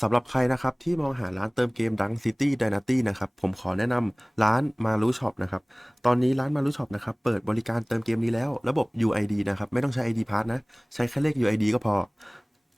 สำหรับใครนะครับที่มองหาร้านเติมเกมดัง City Dynasty นะครับผมขอแนะนำร้านมารุช็อปนะครับตอนนี้ร้านมารุช็อปนะครับเปิดบริการเติมเกมนี้แล้ว ระบบ UID นะครับไม่ต้องใช้ ID Pass นะ ใช้แค่เลข UID ก็พอ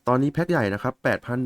ตอนนี้แพ็คใหญ่นะครับ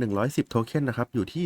8,110 โทเค็นนะครับอยู่ที่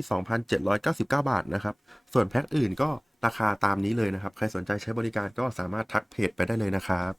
2,799 บาทนะครับส่วนแพ็คอื่นก็ราคาตามนี้เลยนะครับ ใครสนใจใช้บริการก็สามารถทักเพจไปได้เลยนะครับ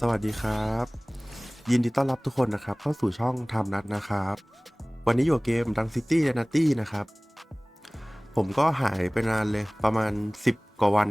สวัสดีครับ ยินดีต้อนรับทุกคนนะครับเข้าสู่ช่องทำนัดนะครับ วันนี้อยู่เกมดังซิตี้เดนาตี้นะครับ ผมก็หายไปนานเลยประมาณ 10 กว่าวัน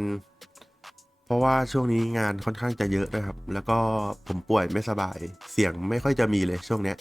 เพราะว่าช่วงนี้งานค่อนข้างจะเยอะนะครับ แล้วก็ผมป่วยไม่สบาย เสียงไม่ค่อยจะมีเลยช่วงเนี้ย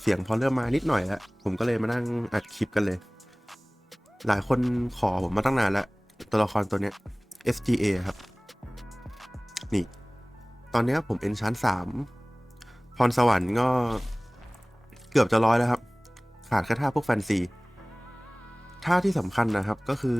เสียงพอเริ่มมานิดหน่อยแล้ว ผมก็เลยมานั่งอัดคลิปกันเลย หลายคนขอผมมาตั้งนานแล้ว ตัวละครตัวเนี้ย SGA ครับ นี่ ตอนนี้ผมเอ็นชั้นสาม รสวรรค์ก็เกือบจะร้อยแล้วครับ ขาดแค่ท่าพวกแฟนซีท่าที่สำคัญนะครับก็คือ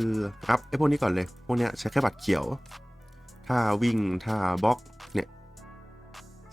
อัพไอ้พวกนี้ก่อนเลย พวกเนี้ยใช้แค่บัตรเขียว ท่าวิ่ง ท่าบล็อกเนี่ย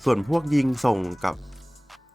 ส่วนพวกยิงส่งกับ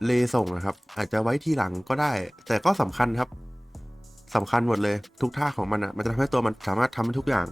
เลส่งนะครับ อาจจะไว้ที่หลังก็ได้ แต่ก็สำคัญครับสำคัญหมดเลยทุกท่าของมันอะมันจะทำให้ตัวมันสามารถทำได้ทุกอย่าง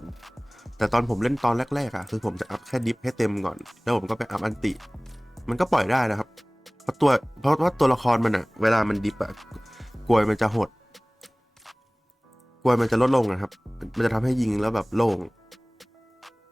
แต่ตอนผมเล่นตอนแรกๆอะคือผมจะอัพแค่ดิฟให้เต็มก่อน แล้วผมก็ไปอัพอันติ มันก็ปล่อยได้นะครับ ราะตัวเพราะว่าตัวละครมันอะเวลามันดิฟอะกลวยมันจะหดกลวยมันจะลดลงนะครับ มันจะทำให้ยิงแล้วแบบโล่ง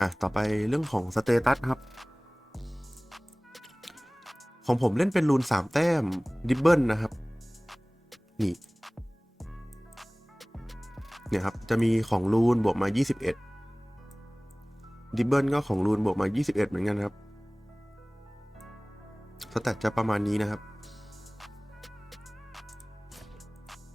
อะต่อไปเรื่องของสเตตัสครับ ของผมเล่นเป็นรูนสามแต้มดิบเบิลนะครับ นี่ เนี่ยครับ จะมีของรูนบวกมา 21 ดิบเบิลก็ของรูนบวกมา 21 เหมือนกันครับ สแตทจะประมาณนี้นะครับ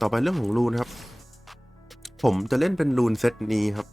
ต่อไปเรื่องของรูนครับ ผมจะเล่นเป็นรูนเซตนี้ครับ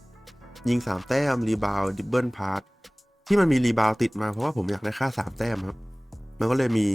ยิง 3 แต้ม รีบาวดิบเบิลพาร์ทที่มันมีรีบาวติดมาเพราะว่าผมอยากได้ค่า 3 แต้มครับ มันก็เลยมี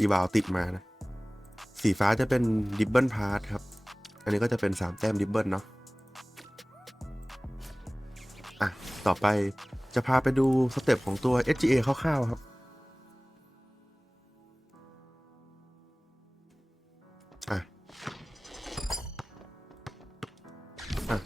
รีบาวติดมานะ สีฟ้าจะเป็นดิบเบิลพาร์ทครับ อันนี้ก็จะเป็น 3 แต้มดิบเบิลเนาะอะ ต่อไปจะพาไปดูสเต็ปของตัว SGA คร่าวๆครับ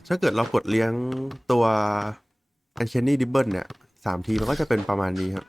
ถ้าเกิดเรากดเลี้ยงตัว a n c h o n y d i b b l e เนี่ยสามทีมันก็จะเป็นประมาณนี้ครับ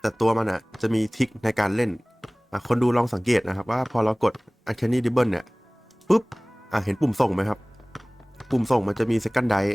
แต่ตัวมันอะจะมีทิกในการเล่นอะคนดูลองสังเกตนะครับ ว่าพอเรากด a n c h o n y d i b b l e เนี่ยปุ๊บอะเห็นปุ่มส่งไหมครับ ปุ่มส่งมันจะมี second Die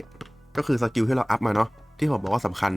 ก็คือสกิลที่เราอัพมาเนาะที่ผมบอกว่าสำคัญ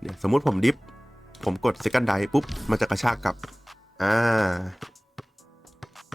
เนี่ยสมมุติผมดิฟผมกด second Die ปุ๊บมันจะกระชากกลับอ่า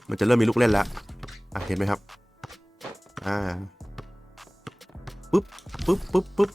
มันจะเริ่มมีลูกเล่นแล้วอะเห็นไหมครับ อ่า ปุ๊บปุ๊บปุ๊บปุ๊บ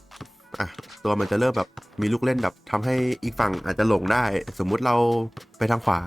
อะตัวมันจะเริ่มแบบมีลูกเล่นแบบทำให้อีกฝั่งอาจจะหลงได้ สมมุติเราไปทางขวา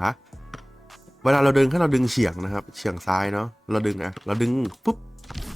เวลาเราดึงถ้าเราดึงเฉียงนะครับ เฉียงซ้ายเนาะเราดึงอะเราดึงปุ๊บ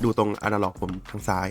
ดูตรงอนาล็อกผมทางซ้าย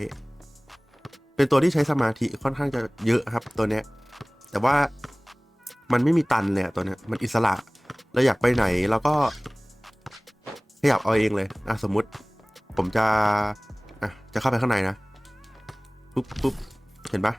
เป็นตัวที่ใช้สมาธิค่อนข้างจะเยอะครับตัวเนี้ย แต่ว่ามันไม่มีตันเลยตัวเนี้ยมันอิสระเราอยากไปไหนเราก็ขยับเอาเองเลยอะสมมุติผมจะอะจะเข้าไปข้างในนะ ปุ๊บปุ๊บเห็นปะ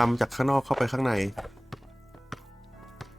ลำจากข้างนอกเข้าไปข้างใน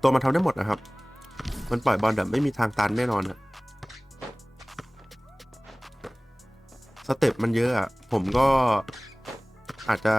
ตัวมันทำได้หมดนะครับ มันปล่อยบอลแบบไม่มีทางตันแน่นอนอะสเต็ปมันเยอะอะผมก็อาจจะ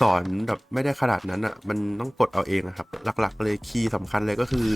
สอนแบบไม่ได้ขนาดนั้นอะมันต้องกดเอาเองอะครับ หลักๆเลยคีย์สำคัญเลยก็คือ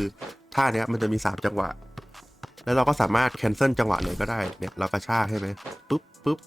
ท่าเนี้ยมันจะมีสามจังหวะ แล้วเราก็สามารถแคนเซิลจังหวะเลยก็ได้เนี่ยเรากระชากใช่ไหมปุ๊บปุ๊บ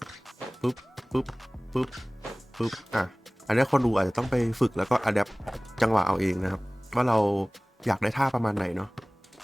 ปุ๊บปุ๊บ ปุ๊บปุ๊บอะอันนี้คนดูอาจจะต้องไปฝึกแล้วก็อัดแอปจังหวะเอาเองนะครับ ว่าเราอยากได้ท่าประมาณไหนเนาะ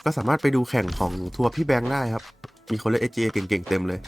ก็สามารถไปดูแข่งของทัวร์พี่แบงค์ได้ครับ มีคนเล่น SGA เก่งๆ เต็มเลย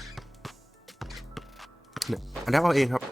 เนี่ยอันนี้เอาเองครับ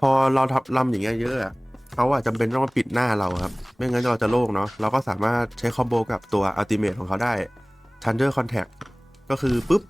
พอเราทับลำอย่างเงี้ยเยอะอะเขาอะจำเป็นต้องมาปิดหน้าเราครับ ไม่งั้นเราจะโล่งเนาะเราก็สามารถใช้คอมโบกับตัวอัลติเม e ของเขาได้ Thunder Contact ก็คือปุ๊บ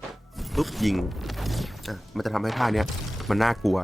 ปุ๊บยิง อะมันจะทำให้ท่าเนี้ยมันน่ากลัว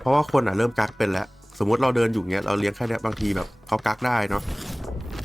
เพราะว่าคนอะเริ่มกักเป็นแล้ว สมมติเราเดินอยู่เงี้ยเราเลี้ยงแค่เนี้ยบางทีแบบเขากักได้เนาะ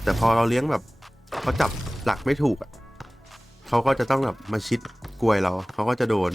แต่พอเราเลี้ยงแบบเขาจับหลักไม่ถูกอะเขาก็จะต้องแบบมาชิดกลวยเราเขาก็จะโดน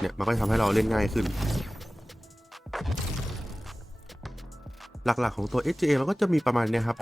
เนี่ยมันก็จะทำให้เราเล่นง่ายขึ้น หลักๆของตัว SGA เราก็จะมีประมาณเนี้ยครับ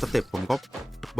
สเต็ปผมก็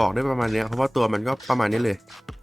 บอกได้ประมาณเนี้ยเพราะว่าตัวมันก็ประมาณนี้เลย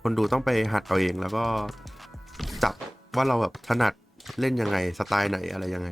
คนดูต้องไปหัดเอาเองแล้วก็จับว่าเราแบบถนัดเล่นยังไงสไตล์ไหนอะไรยังไง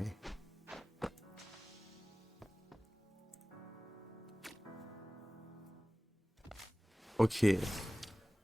โอเค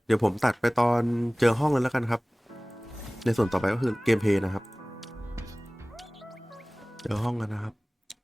เดี๋ยวผมตัดไปตอนเจอห้องเลยแล้วกันครับ ในส่วนต่อไปก็คือเกมเพย์นะครับ เจอห้องกันนะครับ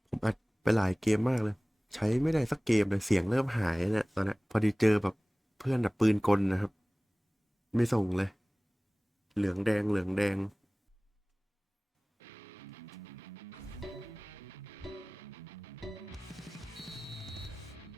ผมอัดไปหลายเกมมากเลย ใช้ไม่ได้สักเกมเลยเสียงเริ่มหายเนี่ยตอนนี้พอดีเจอแบบเพื่อนแบบปืนกลนะครับ ไม่ส่งเลย เหลืองแดงเหลืองแดง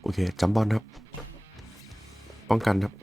โอเคจำบอลครับ ป้องกันครับ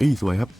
อีสวยครับ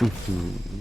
อือ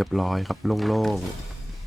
รียบร้อยครับโล่ง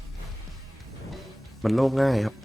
ๆ มันโล่งง่ายครับ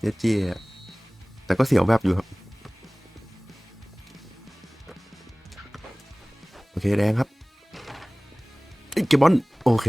เจเจอะแต่ก็เสียวแบบอยู่ครับ โอเคแดงครับไอ้ยเกบอลโอเค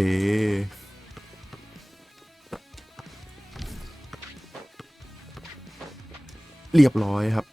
เรียบร้อยครับ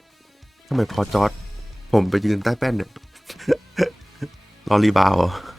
ทำไมพอจอดผมไปยืนใต้แป้นเนี่ย รอรีบาวอหั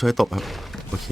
ช่วยตบครับ โอเค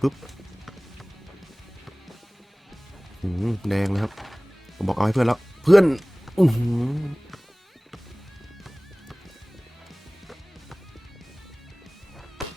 ปึ๊บอืมแดงเลยครับ ผมบอกเอาให้เพื่อนแล้ว เพื่อนอือหือ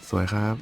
สวยครับ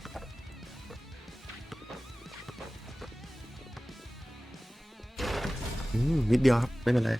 อืมนิดเดียวครับ ไม่เป็นไร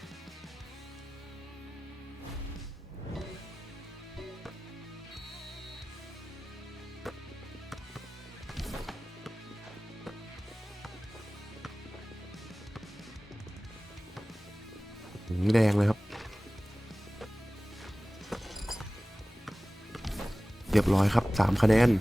คะแนน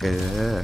เออ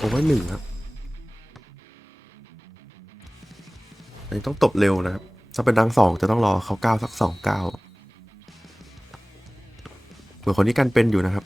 ผมว่าหนึ่งครับอันนี้ต้องตบเร็วนะครับ ถ้าเป็นดังสองจะต้องรอเขาก้าวสักสองก้าวเหมือนคนที่กันเป็นอยู่นะครับ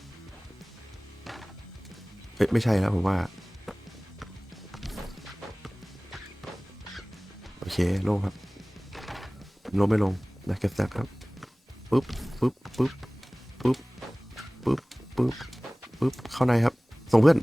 เอ้ยไม่ใช่แล้วผมว่า โอเคลงครับลงไม่ลงนะเก็บแซกครับปึ๊บปึ๊บปึ๊บปึ๊บปึ๊บปึ๊บปึ๊บเข้าในครับ ส่งเพื่อน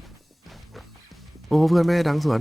โอ้เพื่อนไม่ได้ดังสวน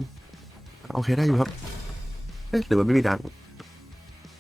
โอเคได้อยู่ครับเอ๊ะหรือว่าไม่มีดัง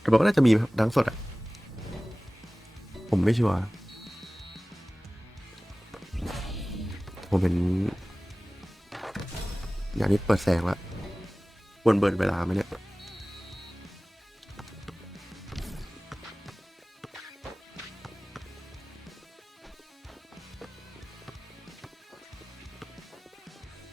แต่บอกว่าน่าจะมีครับดังสดอะผมไม่ชัวร์ผมเป็นอย่างนี้เปิดแสงแล้วควรเบิร์นเวลาไหมเนี่ย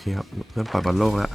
เคครับ เพื่อนปล่อยบอลโลกแล้ว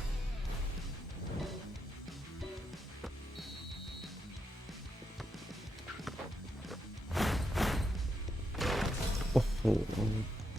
โอ้โห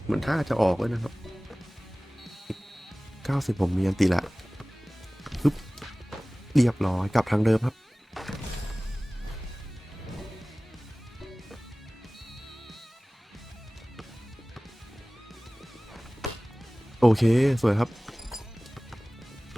เหมือนท่าจะออกเลยนะครับ 90 ผมมีอันตีละปึ๊บเรียบร้อยกลับทางเดิมครับ อเค สวยครับ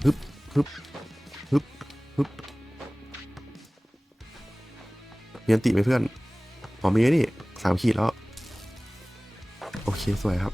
ฮึบฮึบฮึบฮึบมีอันติไหมเพื่อนอ๋อมีนี่สามขีดแล้ว โอเค สวยครับ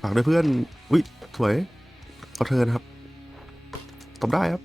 ฝากด้วยเพื่อนวิสวยเขาเทิร์นครับ บได้ครับ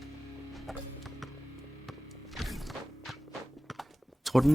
ชน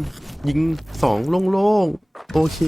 ยิงสองโล่งๆ โอเค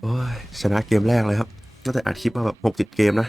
โอ้ย ชนะเกมแรกเลยครับน่าจะอัดคลิปมาแบบหกจิตเกมนะ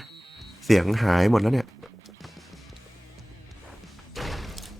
เสียงหายหมดแล้วเนี่ย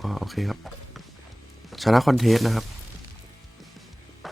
อ๋อโอเคครับ ชนะคอนเทสนะครับ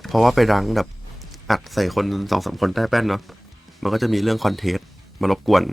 เพราะว่าไปรังแบบอัดใส่คนสองสามคนใต้แป้นเนาะมันก็จะมีเรื่องคอนเทสมารบกวน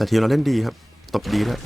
แต่ทีเราเล่นดีครับ ตบดีด้วย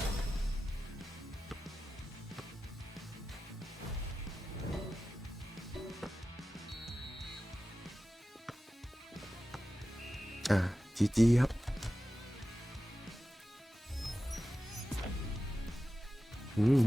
อ่าจีจีครับ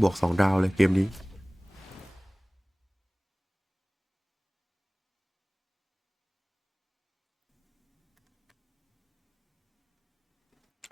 บวกสองดาวเลยเกมนี้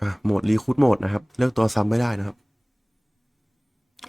อะ โหมด รีคูดโหมดนะครับ เลือกตัวซ้ำไม่ได้นะครับ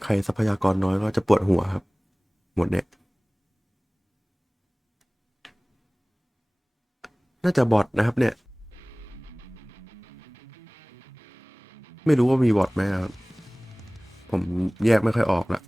ใครทรัพยากรน้อยก็จะปวดหัวครับ หมดเนี้ยน่าจะบอทนะครับเนี่ย ไม่รู้ว่ามีบอทไหมครับ ผมแยกไม่ค่อยออกละ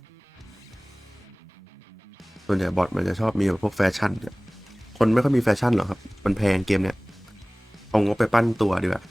ส่วนใหญ่บอทมันจะชอบมีแบบพวกแฟชั่นเนี่ยคนไม่ค่อยมีแฟชั่นหรอกครับ มันแพงเกมเนี่ยเอางบไปปั้นตัวดีกว่า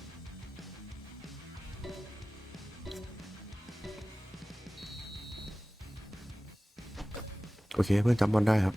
อเคเพื่อนจำบอลได้ครับ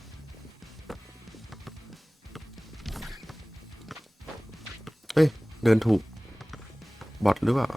เอ้ย เดินถูก บอทหรือเปล่า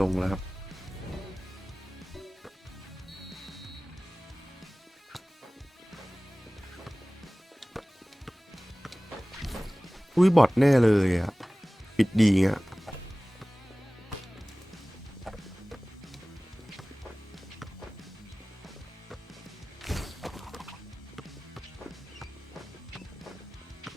ลงแล้วครับ อุ้ยบอทแน่เลยอะปิดดีอะ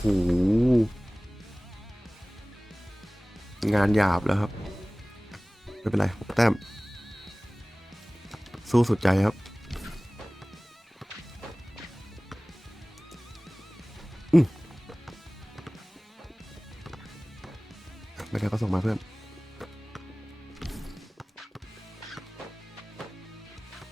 โอ้โหงานหยาบแล้วครับ ไม่เป็นไรแต้ม สู้สุดใจครับ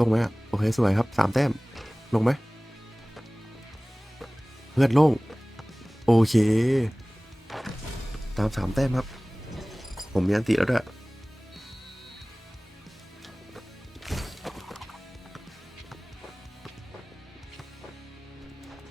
ลงไหมอะโอเคสวยครับสามแต้ม ลงไหม เพื่อนลง โอเค ตามสามแต้มครับ ผมมีอันติแล้วด้วย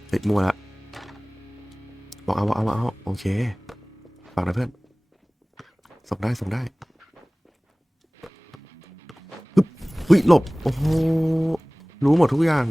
เฮ้ยมัวละ บอกเอาเอาเอาเอาโอเค ฝากนะเพื่อน ส่งได้ ส่งได้ ฮ้ยหลบ โอ้โห รู้หมดทุกอย่าง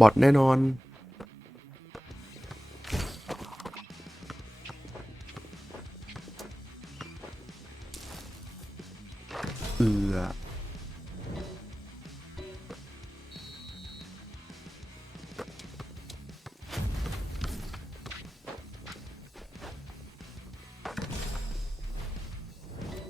บอทแน่นอน เอือ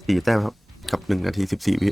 สี่แต้มครับ กับหนึ่งนาทีสิบสี่วิ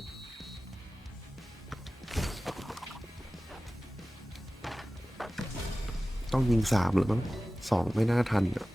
ต้องยิงสามหรือมั้งสองไม่น่าทันอะ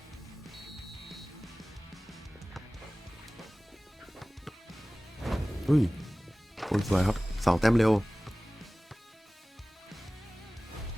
อุ้ยโอ้ยสวยครับสองแต้มเร็ว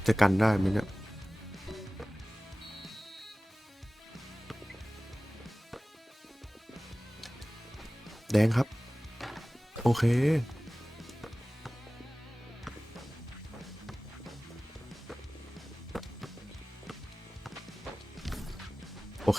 จะกันได้ไหมเนี่ยแดงครับ โอเค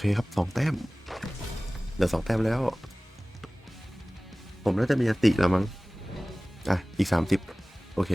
คครับสองแต้มเหลือสองแต้มแล้ว ผมน่าจะมีอติแล้วมั้งอะอีกสามสิบโอเค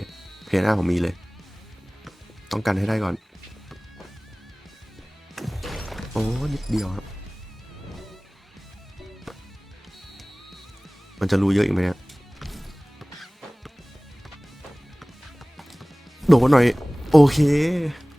เพนอาผมมีเลย ต้องกันให้ได้ก่อน โอ้นิดเดียวครับ มันจะรู้เยอะอีกไหมเนี่ยโดนหน่อย โอเค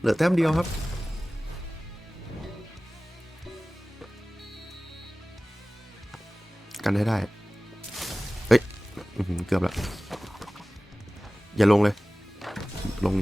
เหลือแต้มเดียวครับ กันให้ได้ เฮ้ยเกือบแล้วอย่าลงเลย ลง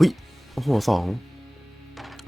อุ้ย โอ้โหสอง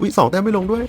อุ้ยสองแต้มไม่ลงด้วย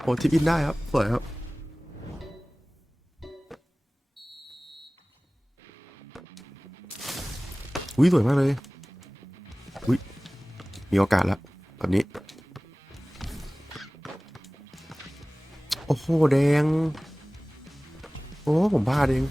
โอ้ทิปอินได้ครับ สวยครับอุ้ยสวยมากเลย มีโอกาสแล้วแบบนี้ โอ้โห แดง โอ้ ผมพลาดเอง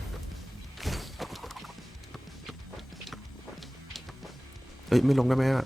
เอ้ย ไม่ลงได้ไหมอะ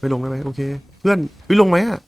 ไม่ลงได้ไหมโอเค เพื่อนวิลงไหมอะ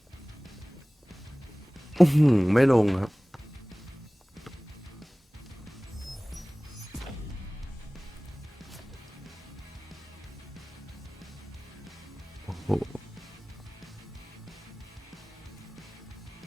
อือหือไม่ลงครับ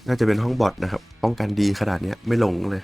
น่าจะเป็นห้องบอทนะครับ ป้องกันดีขนาดนี้ไม่หลงเลย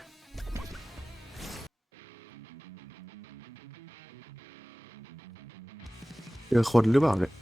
เจอคนหรือเปล่าเนี่ย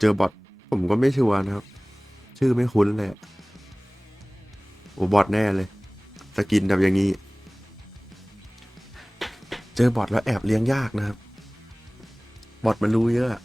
เจอบอทผมก็ไม่ชัวร์นะครับ ชื่อไม่คุ้นเลยโอ้บอทแน่เลย สกินแบบอย่างนี้ เจอบอทแล้วแอบเลี้ยงยากนะครับ บอทมันรู้เยอะอะ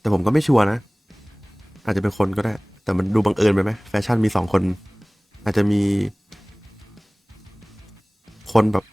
แต่ผมก็ไม่ชัวร์นะ อาจจะเป็นคนก็ได้ แต่มันดูบังเอิญไปไหมแฟชั่นมีสองคน อาจจะมี คนแบบ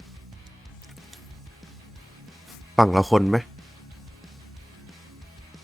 ฝั่งละคนไหม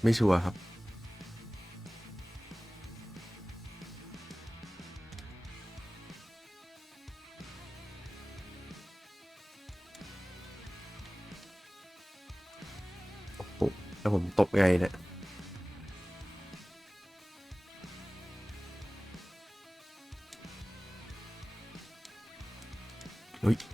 ไม่ชัวร์ครับโอ้โหแล้วผมตบไงเนี่ย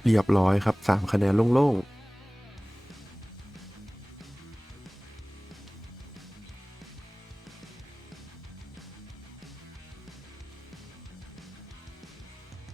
เรียบร้อยครับสามคะแนนโล่งๆ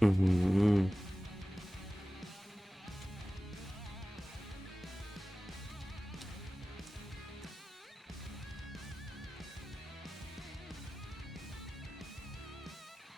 อือหือ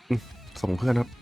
อืมส่งเพื่อนครับ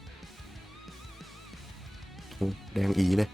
ดงอีเลย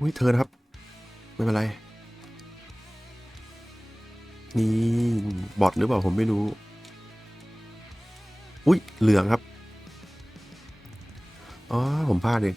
อุ้ยเธอนะครับ ไม่เป็นไร นี่บอทหรือเปล่าผมไม่รู้ อุ้ยเหลืองครับ อ๋อ ผมพลาดเอง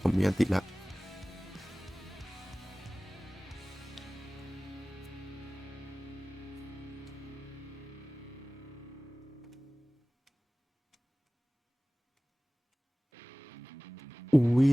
ผมมีอันติแล้ว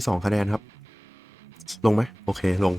สองคะแนนครับ ลงไหมโอเคลง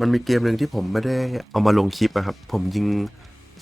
มันมีเกมหนึ่งที่ผมไม่ได้เอามาลงคลิปอะครับ ผมยิง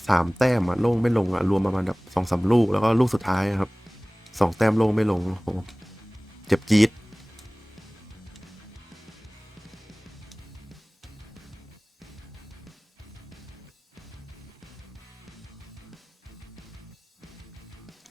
สามแต้มอะลงไม่ลงอะรวมประมาณแบบสองสามลูกแล้วก็ลูกสุดท้ายอะครับสองแต้มลงไม่ลงโอ้โหเจ็บจี๊ด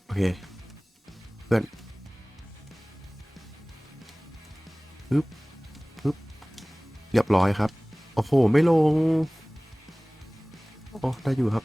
โอเค เพื่อน ปึ๊บปึ๊บเรียบร้อยครับ โอ้โห ไม่ลง โอ้ได้อยู่ครับ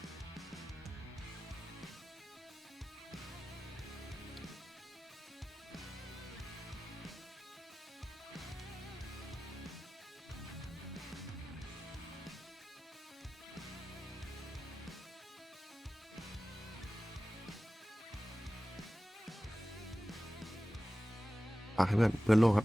ฝากให้เพื่อน เพื่อนโลกครับ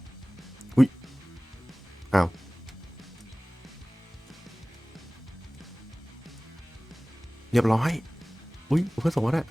เรียบร้อย อุ้ยเพื่อนส่งมาได้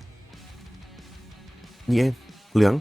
นี่เอง เหลือง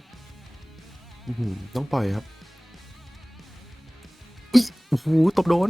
ต้องปล่อยครับอุ้ยโอ้โหตบโดน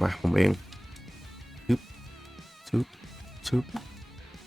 มาผมเองชึบชึบชึบ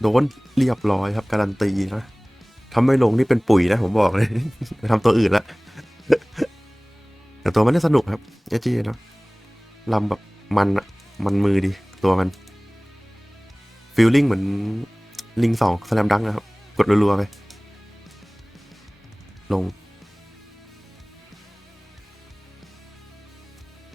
โดนเรียบร้อยครับ การันตีนะทำไม่ลงนี่เป็นปุ๋ยนะ ผมบอกเลยไปทำตัวอื่นละแต่ตัวมันน่าสนุกครับเอจีเนาะลำแบบมันอะมันมือดี ตัวมัน ฟีลลิ่งเหมือนลิงสองสแลมดังนะครับ กดรัวๆไป ลง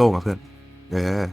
ลงอะเพื่อน เออ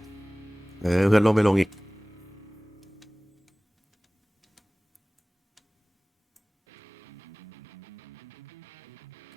เออ เพื่อนลงไปลงอีก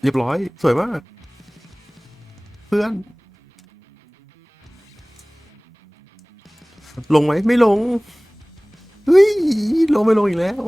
เรียบร้อย สวยมาก เพื่อน ลงไหมไม่ลงเฮ้ยลงไม่ลงอีกแล้ว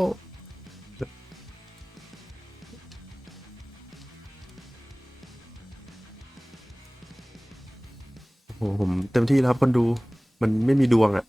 โอ้โหผมเต็มที่แล้วครับคนดูมันไม่มีดวงอะ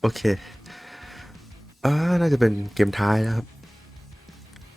โอเคอ่าน่าจะเป็นเกมท้ายแล้วครับ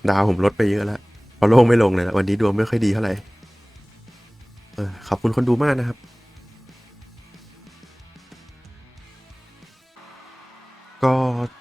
ดาวผมลดไปเยอะแล้ว พอลงไม่ลงเลยละวันนี้ดวงไม่ค่อยดีเท่าไหร่เออขอบคุณคนดูมากนะครับ ก็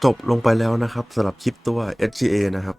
จบลงไปแล้วนะครับสำหรับคลิปตัว SGA นะครับ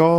ก็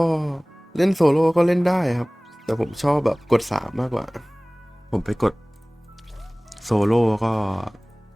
เล่นโซโล่ก็เล่นได้ครับ แต่ผมชอบแบบกด 3 มากกว่า ผมไปกดโซโล่ก็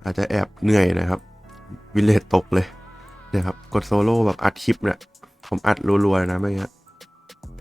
อาจจะแอบเหนื่อยนะครับ วิเลจตกเลยนี่ยครับ กดโซโล่แบบอัดคลิปเนี่ยผมอัดรัวๆนะไม่งั้น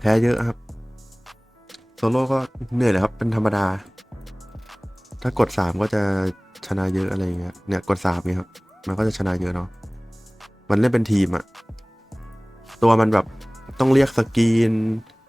แพ้เยอะครับ โซโล่ก็เหนื่อยเลยครับ เป็นธรรมดา ถ้ากด 3 ก็จะชนะเยอะอะไรเงี้ย เนี่ยกด3เนี่ยครับ มันก็จะชนะเยอะเนาะ มันเล่นเป็นทีมอะตัวมันแบบต้องเรียกสกรีน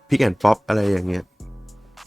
พิกแอนป๊อปอะไรอย่างเงี้ย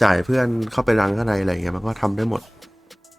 จ่ายเพื่อนเข้าไปรังข้างในอะไรเงี้ย มันก็ทำได้หมด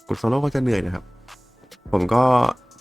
กดโซโล่ก็จะเหนื่อยนะครับ ผมก็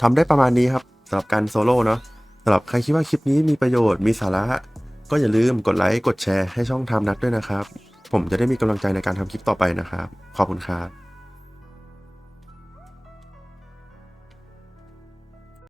ทำได้ประมาณนี้ครับสำหรับการโซโล่เนาะสำหรับใครคิดว่าคลิปนี้มีประโยชน์มีสาระ ก็อย่าลืมกดไลค์กดแชร์ให้ช่องทำนัดด้วยนะครับ ผมจะได้มีกำลังใจในการทำคลิปต่อไปนะครับ ขอบคุณครับ